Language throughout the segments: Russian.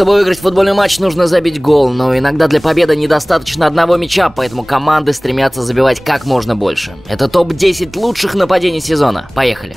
Чтобы выиграть футбольный матч, нужно забить гол, но иногда для победы недостаточно одного мяча, поэтому команды стремятся забивать как можно больше. Это топ-10 лучших нападений сезона. Поехали.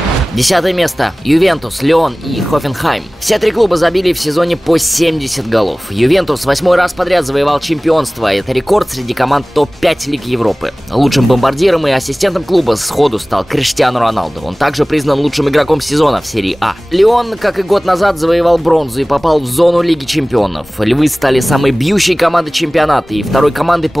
Десятое место. Ювентус, Леон и Хофенхайм. Все три клуба забили в сезоне по 70 голов. Ювентус восьмой раз подряд завоевал чемпионство. Это рекорд среди команд топ-5 Лиг Европы. Лучшим бомбардиром и ассистентом клуба сходу стал Криштиану Роналду. Он также признан лучшим игроком сезона в серии А. Леон, как и год назад, завоевал бронзу и попал в зону Лиги Чемпионов. Львы стали самой бьющей командой чемпионата и второй командой по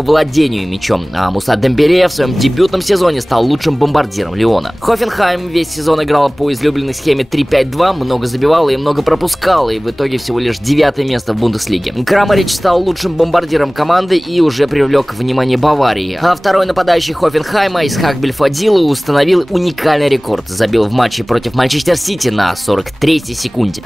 владению мячом. А Муса Дембеле в своем дебютном сезоне стал лучшим бомбардиром Леона. Хофенхайм весь сезон играл играла по излюбленной схеме 3-5-2, много забивала и много пропускала, и в итоге всего лишь девятое место в Бундеслиге. Крамарич стал лучшим бомбардиром команды и уже привлек внимание Баварии. А второй нападающий Хофенхайма Исхак Бельфадилу установил уникальный рекорд. Забил в матче против Манчестер Сити на 43-й секунде.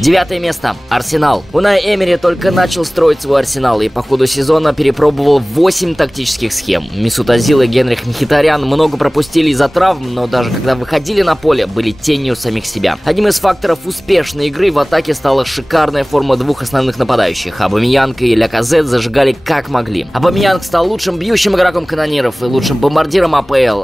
Девятое место. Арсенал. Унай Эмери только начал строить свой арсенал и по ходу сезона перепробовал 8 тактических схем. Мисут Азил и Генрих Мхитарян много пропустили из-за травм, но даже когда выходили на поле, были тенью самих себя. Одним из факторов успешной игры в атаке стала шикарная форма двух основных нападающих. Абамиянка и Ляказет зажигали как могли. Абамиянг стал лучшим бьющим игроком канониров и лучшим бомбардиром АПЛ,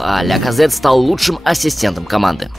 а Ляказет стал лучшим ассистентом команды.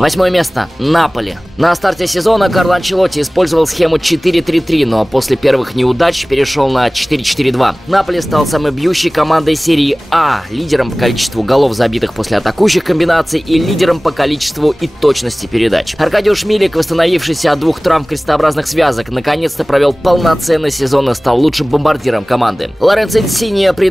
Восьмое место. Наполи. На старте сезона Карло Анчелотти использовал схему 4-3-3, но после первых неудач перешел на 4-4-2. Наполи стал самой бьющей командой серии А, лидером по количеству голов забитых после атакующих комбинаций и лидером по количеству и точности передач. Аркадиуш Милик, восстановившийся от двух травм крестообразных связок, наконец-то провел полноценный сезон и стал лучшим бомбардиром команды. Лоренцо Инсини при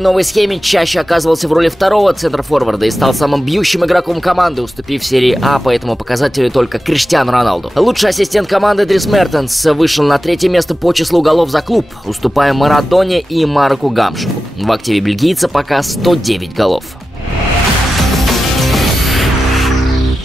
новой схеме чаще оказывался в роли второго центра-форварда и стал самым бьющим игроком команды, уступив серии А по этому показателю только Криштиану Роналду. Лучший ассистент команды Дрис Мертенс вышел на третье место по числу голов за клуб, уступая Марадоне и Марку Гамшику. В активе бельгийца пока 109 голов.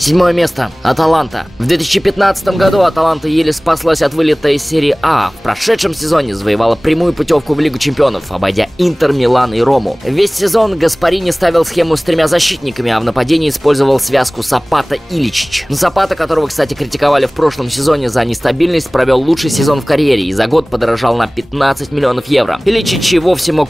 Седьмое место. Аталанта. В 2015 году Аталанта еле спаслась от вылета из серии А. В прошедшем сезоне завоевала прямую путевку в Лигу Чемпионов, обойдя Интер, Милан и Рому. Весь сезон Гаспарини ставил схему с тремя защитниками, а в нападении использовал связку Сапата и Личич. Сапата, которого, кстати, критиковали в прошлом сезоне за нестабильность, провел лучший сезон в карьере и за год подорожал на 15 миллионов евро. Иличич и вовсе мог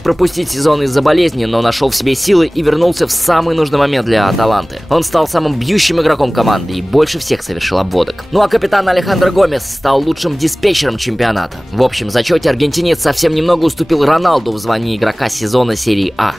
пропустить сезон из-за болезни, но нашел в себе силы и вернулся в самый нужный момент для Аталанты. Он стал самым бьющим игроком игроком команды и больше всех совершил обводок. Ну а капитан Алехандро Гомес стал лучшим диспетчером чемпионата. В общем зачете аргентинец совсем немного уступил Роналду в звании игрока сезона серии А.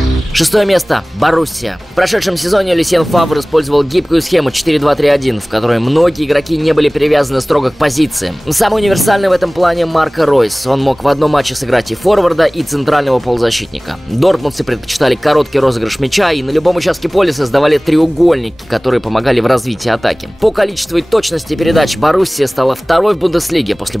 Шестое место. Боруссия. В прошедшем сезоне Люсьен Фавр использовал гибкую схему 4-2-3-1, в которой многие игроки не были привязаны строго к позиции. Самый универсальный в этом плане Марко Ройс. Он мог в одном матче сыграть и форварда, и центрального полузащитника. Дортмундцы предпочитали короткий розыгрыш мяча и на любом участке поля создавали треугольники, которые помогали в развитии атаки. По количеству и точности передач Боруссия стала второй в Бундеслиге после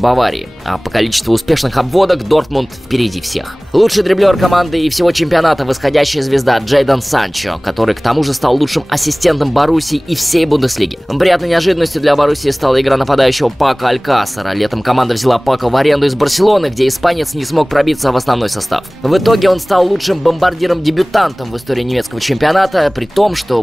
Баварии, а по количеству успешных обводок Дортмунд впереди всех. Лучший дриблер команды и всего чемпионата восходящий звезда Джейден Санчо, который к тому же стал лучшим ассистентом Боруссии и всей Бундеслиги. Приятной неожиданностью для Боруссии стала игра нападающего Пака Алькасара. Летом команда взяла Пака в аренду из Барселоны, где испанец не смог пробиться в основной состав. В итоге он стал лучшим бомбардиром-дебютантом в истории немецкого чемпионата, при том, что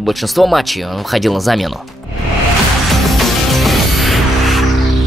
большинство матчей он ходил на замену.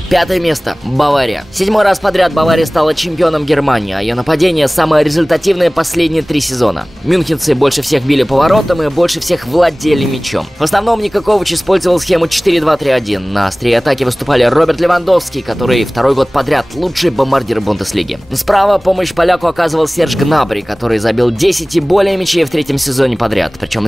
Пятое место. Бавария. Седьмой раз подряд Бавария стала чемпионом Германии, а ее нападение самое результативное последние три сезона. Мюнхенцы больше всех били поворотом и больше всех владели мячом. В основном Никакович использовал схему 4-2-3-1. На острие атаки выступали Роберт Левандовский, который второй год подряд лучший бомбардир Бундеслиги. Справа помощь поляку оказывал Серж Гнабри, который забил 10 и более мячей в третьем сезоне подряд, причем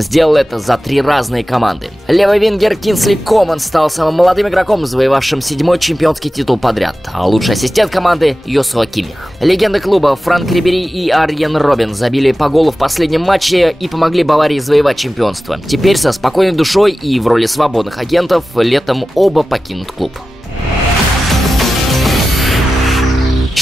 сделал это за три разные команды. Левый вингер Кинсли Коман стал самым молодым игроком, завоевавшим седьмой чемпион чемпионский титул подряд, а лучший ассистент команды Йосуа Кимих. Легенды клуба Франк Рибери и Арьен Робин забили по голу в последнем матче и помогли Баварии завоевать чемпионство. Теперь со спокойной душой и в роли свободных агентов летом оба покинут клуб.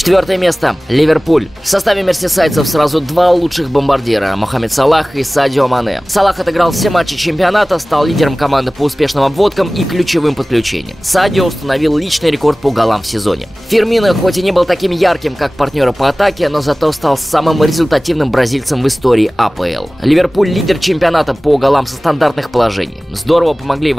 Четвертое место. Ливерпуль. В составе мерсисайцев сразу два лучших бомбардира – Мохаммед Салах и Садио Мане. Салах отыграл все матчи чемпионата, стал лидером команды по успешным обводкам и ключевым подключениям. Садио установил личный рекорд по голам в сезоне. Фирмино хоть и не был таким ярким, как партнеры по атаке, но зато стал самым результативным бразильцем в истории АПЛ. Ливерпуль лидер чемпионата по голам со стандартных положений. Здорово помогли в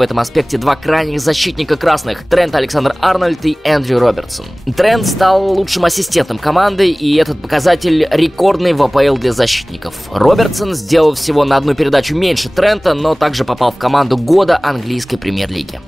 этом аспекте два крайних защитника красных – Трент Александр Арнольд и Эндрю Робертсон. Трент стал лучшим ассистентом команды, и этот показатель рекордный в АПЛ для защитников. Робертсон сделал всего на одну передачу меньше Трента, но также попал в команду года английской премьер-лиги.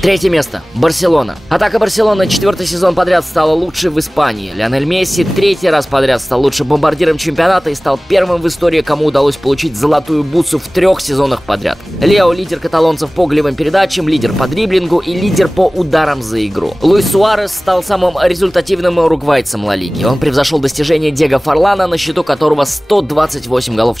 Третье место. Барселона. Атака Барселоны четвертый сезон подряд стала лучшей в Испании. Лионель Месси третий раз подряд стал лучшим бомбардиром чемпионата и стал первым в истории, кому удалось получить золотую бутсу в трех сезонах подряд. Лео лидер каталонцев по голевым передачам, лидер по дриблингу и лидер по ударам за игру. Луис Суарес стал самым результативным уругвайцем Ла Лиги. Он превзошел достижение Диего Фарлана, на счету которого 128 голов в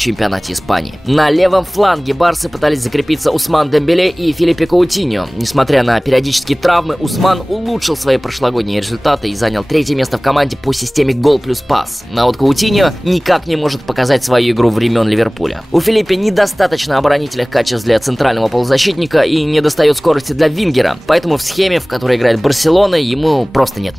чемпионате Испании. На левом фланге барсы пытались закрепиться Усман Дембеле и Филиппе Каутиньо. Несмотря на на периодические травмы, Усман улучшил свои прошлогодние результаты и занял третье место в команде по системе гол плюс пас. На вот Каутиньо никак не может показать свою игру времен Ливерпуля. У Филиппа недостаточно оборонительных качеств для центрального полузащитника и не достает скорости для вингера, поэтому в схеме, в которой играет Барселона, ему просто нет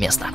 места.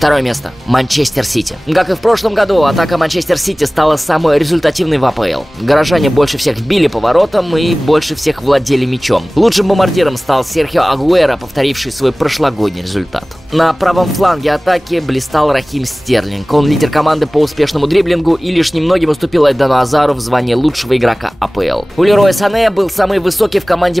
Второе место. Манчестер Сити. Как и в прошлом году, атака Манчестер Сити стала самой результативной в АПЛ. Горожане больше всех били поворотом и больше всех владели мячом. Лучшим бомбардиром стал Серхио Агуэра, повторивший свой прошлогодний результат. На правом фланге атаки блистал Рахим Стерлинг. Он лидер команды по успешному дриблингу и лишь немногим уступил Айдану Азару в звании лучшего игрока АПЛ. У Лероя Сане был самый высокий в команде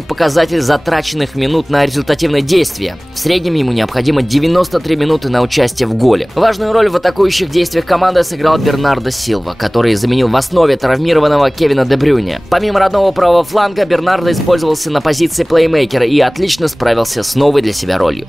показатель затраченных минут на результативное действие. В среднем ему необходимо 93 минуты на участие в голе. Важную роль в атакующих действиях команды сыграл Бернардо Силва, который заменил в основе травмированного Кевина Дебрюни. Помимо родного правого фланга, Бернардо использовался на позиции плеймейкера и отлично справился с новой для себя ролью.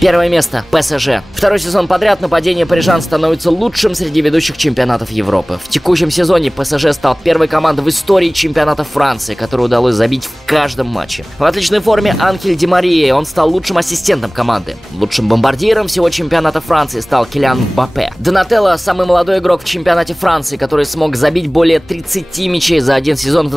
Первое место – ПСЖ. Второй сезон подряд нападение парижан становится лучшим среди ведущих чемпионатов Европы. В текущем сезоне ПСЖ стал первой командой в истории чемпионата Франции, которую удалось забить в каждом матче. В отличной форме Анхель Ди Мария, он стал лучшим ассистентом команды. Лучшим бомбардиром всего чемпионата Франции стал Килиан Бапе. Донателло – самый молодой игрок в чемпионате Франции, который смог забить более 30 мячей за один сезон в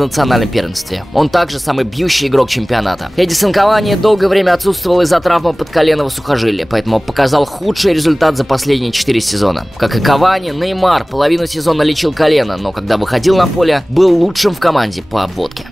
национальном первенстве. Он также самый бьющий игрок чемпионата. Эдисон Кавани долгое время отсутствовал из-за травмы подколенного сухожилия сухожилия, поэтому показал худший результат за последние 4 сезона. Как и Кавани, Неймар половину сезона лечил колено, но когда выходил на поле, был лучшим в команде по обводке.